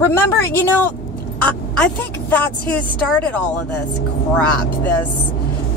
Remember, you know, I, I think that's who started all of this crap. This,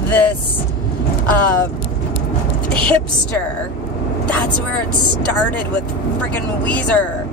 this, uh, hipster. That's where it started with friggin' Weezer.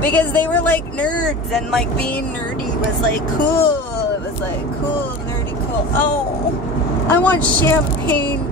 Because they were like nerds and like being nerdy was like cool. It was like cool, nerdy, cool. Oh, I want champagne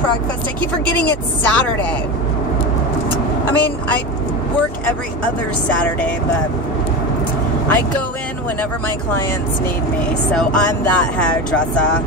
breakfast. I keep forgetting it's Saturday. I mean, I work every other Saturday, but I go in whenever my clients need me. So I'm that hairdresser.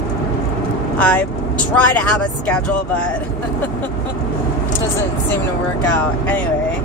I try to have a schedule, but it doesn't seem to work out. Anyway.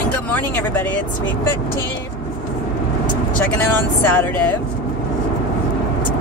And good morning, everybody. It's 3.50. Checking in on Saturday.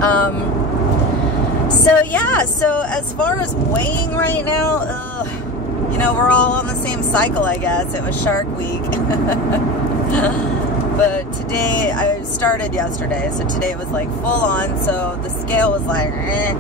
Um, so, yeah. So, as far as weighing right now, ugh, you know, we're all on the same cycle, I guess. It was Shark Week. but today, I started yesterday, so today was like full on, so the scale was like, eh,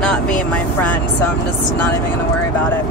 not being my friend, so I'm just not even to worry about it.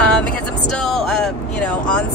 Um, because I'm still, uh, you know, on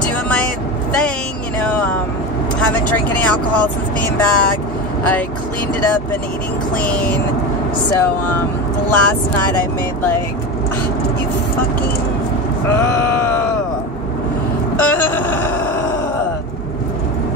doing my thing, you know, um, haven't drank any alcohol since being back. I cleaned it up and eating clean. So, um, last night I made like, you fucking, ugh, ugh.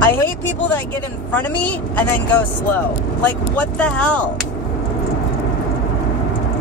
I hate people that get in front of me and then go slow. Like, what the hell?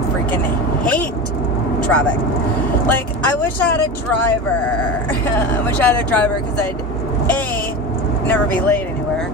Freaking hate traffic. Like, I wish I had a driver. I wish I had a driver because I'd, A, never be late anywhere.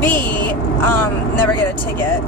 B, um, never get a ticket.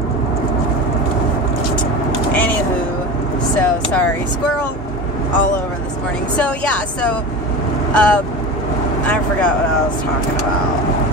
Anywho, so sorry. Squirrel all over this morning. So, yeah, so, uh, I forgot what I was talking about.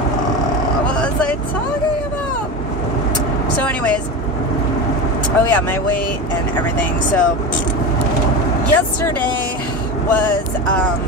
I talking about? So, anyways, oh yeah, my weight and everything. So, yesterday was um,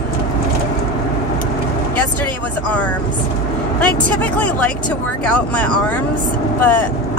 yesterday was arms. And I typically like to work out my arms, but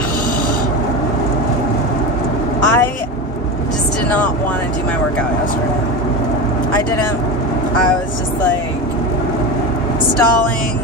I just did not want to do my workout yesterday. I didn't. I was just like stalling,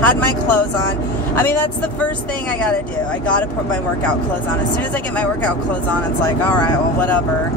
had my clothes on. I mean, that's the first thing I gotta do. I gotta put my workout clothes on. As soon as I get my workout clothes on, it's like, alright, well, whatever.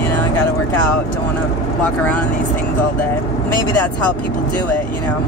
You know, I gotta work out. Don't wanna walk around in these things all day. Maybe that's how people do it, you know.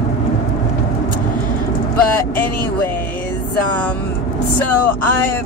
But, anyways, um, so I,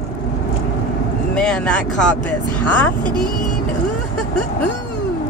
man, that cop is hiding. Ooh,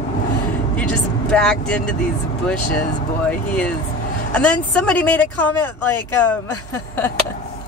he just backed into these bushes, boy. He is. And then somebody made a comment like, um,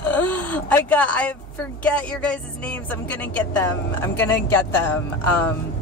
I got, I forget your guys' names. I'm gonna get them. I'm gonna get them. Um,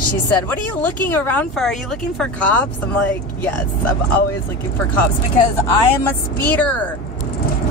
she said, What are you looking around for? Are you looking for cops? I'm like, Yes, I'm always looking for cops because I am a speeder.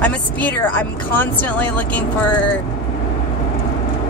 I'm a speeder. I'm constantly looking for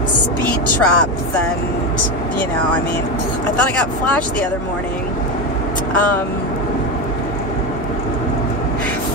speed traps and, you know, I mean, I thought I got flashed the other morning. Um,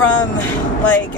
from, like,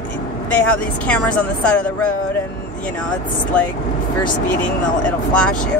they have these cameras on the side of the road and, you know, it's like, if you're speeding, it'll flash you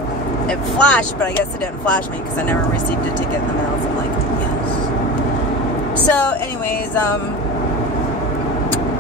it flashed, but I guess it didn't flash me because I never received a ticket in the mail. So I'm like, yes. So, anyways, um,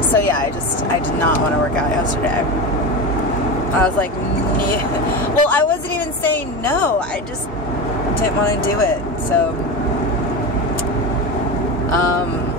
so yeah, I just I did not want to work out yesterday. I was like, well, I wasn't even saying no. I just didn't want to do it. So, um.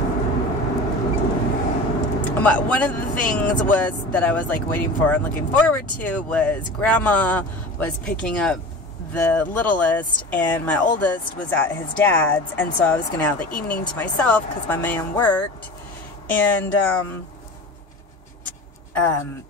One of the things was that I was like waiting for and looking forward to was grandma was picking up the littlest and my oldest was at his dad's. And so I was gonna have the evening to myself because my man worked. And um, um,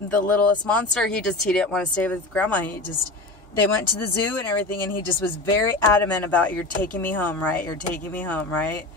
the littlest monster he just he didn't want to stay with grandma. He just they went to the zoo and everything and he just was very adamant about you're taking me home right? You're taking me home right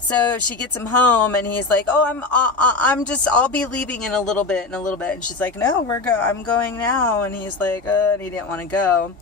So she gets him home, and he's like, "Oh, I'm, I'm just, I'll be leaving in a little bit, in a little bit." And she's like, "No, we're go, I'm going now." And he's like, "Uh," and he didn't want to go.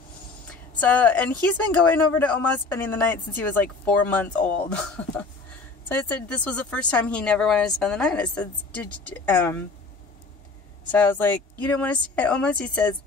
So, and he's been going over to Oma spending the night since he was like four months old. so I said this was the first time he never wanted to spend the night. I said, "Did um?" So I was like, "You didn't want to stay at Oma's?" He says,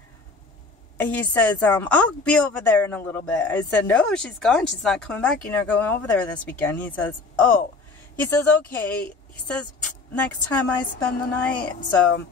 "He says, um, I'll be over there in a little bit." I said, "No, she's gone. She's not coming back. You're not going over there this weekend." He says, "Oh," he says, "Okay." He says, "Next time I spend the night." So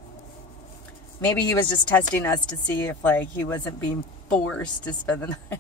maybe he was just testing us to see if like he wasn't being forced to spend the night.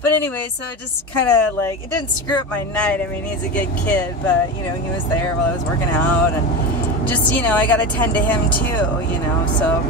but anyway, so it just kind of like, it didn't screw up my night. I mean, he's a good kid, but you know, he was there while I was working out and just, you know, I got to tend to him too, you know, so.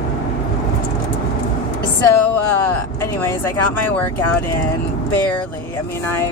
So, uh, anyways, I got my workout in barely. I mean, I,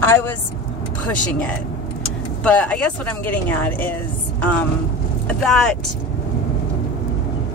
I was pushing it. But I guess what I'm getting at is um, that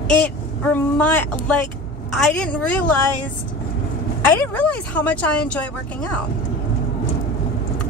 it remind like I didn't realize I didn't realize how much I enjoy working out.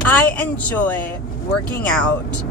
I enjoy working out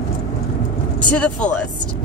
to the fullest.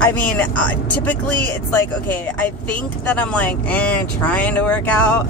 I mean, uh, typically it's like, okay, I think that I'm like, eh, trying to work out,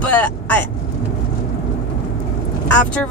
but I, after,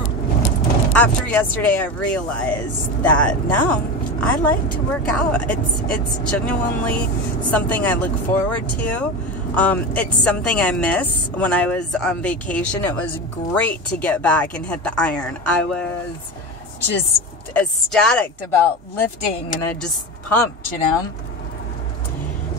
after yesterday, I realized that no, I like to work out. It's it's genuinely something I look forward to. Um, it's something I miss. When I was on vacation, it was great to get back and hit the iron. I was just ecstatic about lifting and I just pumped, you know.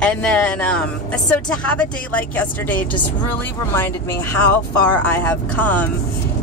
And then, um, so to have a day like yesterday just really reminded me how far I have come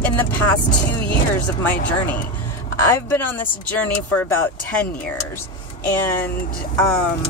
in the past two years of my journey. I've been on this journey for about 10 years and um,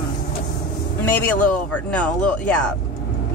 maybe a little over, no, a little, yeah,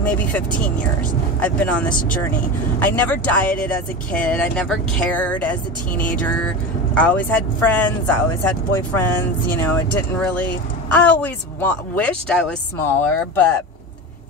maybe 15 years I've been on this journey. I never dieted as a kid. I never cared as a teenager. I always had friends. I always had boyfriends. You know, it didn't really, I always want, wished I was smaller, but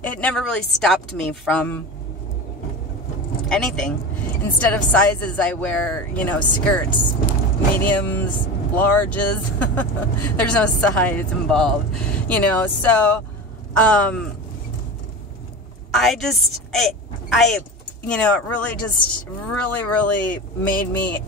it never really stopped me from anything. Instead of sizes, I wear, you know, skirts mediums, larges. There's no size involved, you know. So, um, I just, I, I, you know, it really just, really, really made me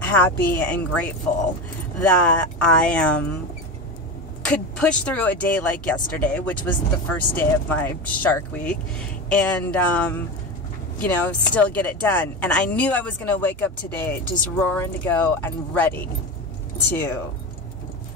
happy and grateful that I um could push through a day like yesterday, which was the first day of my Shark Week, and um you know, still get it done. And I knew I was going to wake up today just roaring to go and ready to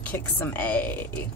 kick some A.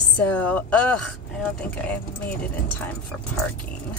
So, ugh, I don't think I made it in time for parking.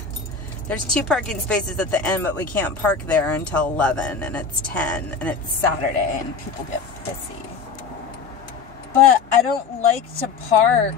There's two parking spaces at the end, but we can't park there until 11, and it's 10, and it's Saturday, and people get pissy. But I don't like to park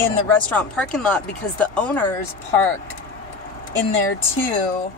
in the restaurant parking lot because the owners park in there too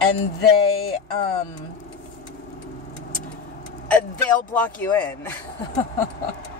and they um uh, they'll block you in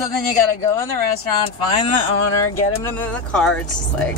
so then you gotta go in the restaurant find the owner get him to move the car. It's just like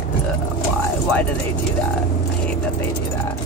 why why do they do that? I hate that they do that.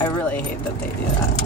I really hate that they do that.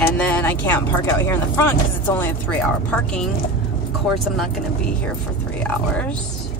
And then i can't park out here in the front because it's only a three hour parking. Of course, I'm not to be here for three hours.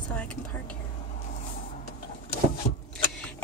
So I can park here.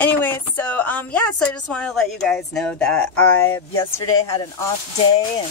Anyways, so, um, yeah, so I just wanted to let you guys know that I yesterday had an off day and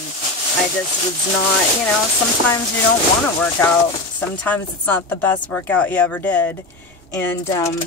I just was not, you know, sometimes you don't want to work out. Sometimes it's not the best workout you ever did. And, um,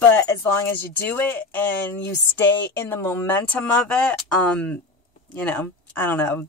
but as long as you do it and you stay in the momentum of it, um, you know, I don't know,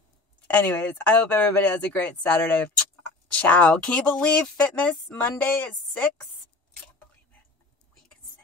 Anyways, I hope everybody has a great Saturday. Ciao. Can you believe Fitmas Monday is 6? Can't believe it. Week 6.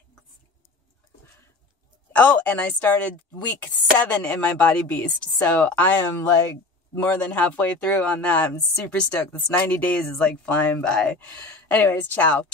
Oh, and I started week 7 in my Body Beast. So I am like more than halfway through on that. I'm super stoked. This 90 days is like flying by. Anyways, ciao.